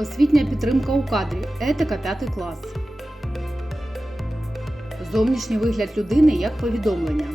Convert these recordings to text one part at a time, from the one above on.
Освітня підтримка у кадрі. Етика 5 клас. Зовнішній вигляд людини як повідомлення.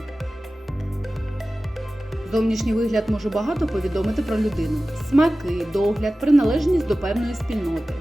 Зовнішній вигляд може багато повідомити про людину. Смаки, догляд, приналежність до певної спільноти.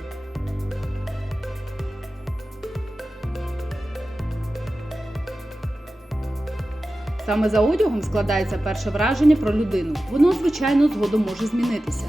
Саме за одягом складається перше враження про людину. Воно, звичайно, згодом може змінитися.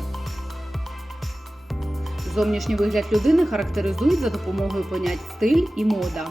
Зовнішній вигляд людини характеризують за допомогою понять стиль і мода.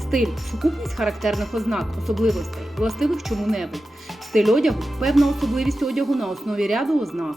Стиль сукупність характерних ознак, особливостей, властивих чому-небудь. Стиль одягу певна особливість одягу на основі ряду ознак.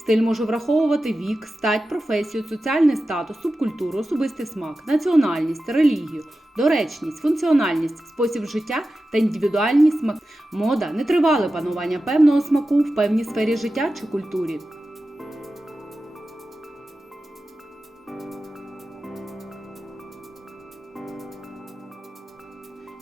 Стиль може враховувати вік, стать, професію, соціальний статус, субкультуру, особистий смак, національність, релігію, доречність, функціональність, спосіб життя та індивідуальні смаки. Мода нетривале панування певного смаку в певній сфері життя чи культурі.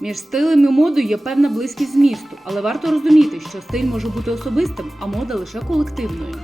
Між стилем і модою є певна близькість змісту, але варто розуміти, що стиль може бути особистим, а мода лише колективною.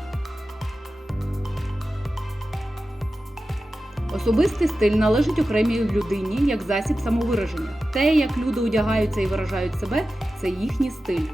Особистий стиль належить окремій людині як засіб самовираження. Те, як люди одягаються і виражають себе, це їхній стиль.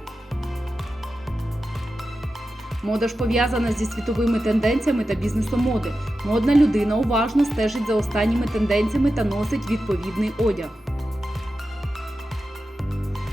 Мода ж пов'язана зі світовими тенденціями та бізнесом моди. Модна людина уважно стежить за останніми тенденціями та носить відповідний одяг.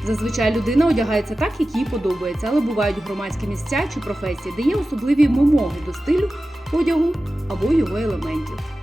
Зазвичай людина одягається так, як їй подобається, але бувають громадські місця чи професії, де є особливі вимоги до стилю одягу або його елементів.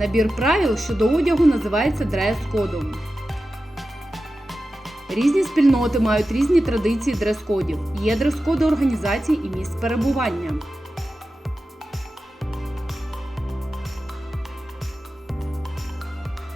Набір правил щодо одягу називається дрес-кодом. Різні спільноти мають різні традиції дрес-кодів. Є дрес-коди організацій і місць перебування.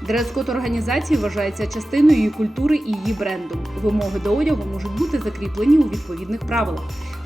Дрес-код організації вважається частиною її культури і її брендом. Вимоги до одягу можуть бути закріплені у відповідних правилах.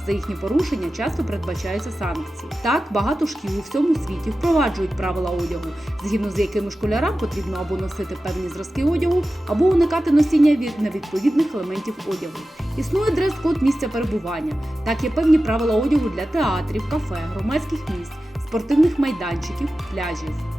За їхні порушення часто передбачаються санкції. Так, багато шкіл у всьому світі впроваджують правила одягу, згідно з якими школярам потрібно або носити певні зразки одягу, або уникати носіння від невідповідних елементів одягу. Існує дрес-код місця перебування. Так є певні правила одягу для театрів, кафе, громадських місць, спортивних майданчиків, пляжів.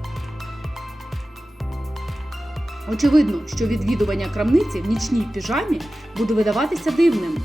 Очевидно, що відвідування крамниці в нічній піжамі буде видаватися дивним.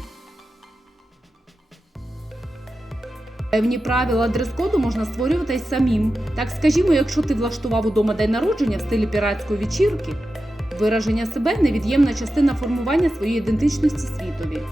Певні правила дрес-коду можна створювати й самим. Так скажімо, якщо ти влаштував удома день народження в стилі піратської вечірки, вираження себе невід'ємна частина формування своєї ідентичності світові.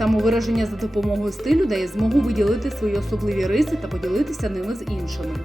Самовираження за допомогою стилю дає змогу виділити свої особливі риси та поділитися ними з іншими.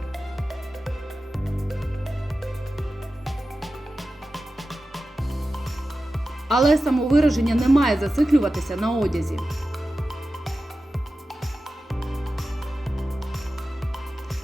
Але самовираження не має зациклюватися на одязі.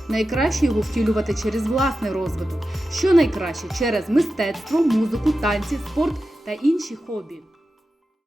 Найкраще його втілювати через власний розвиток. Що найкраще через мистецтво, музику, танці, спорт та інші хобі.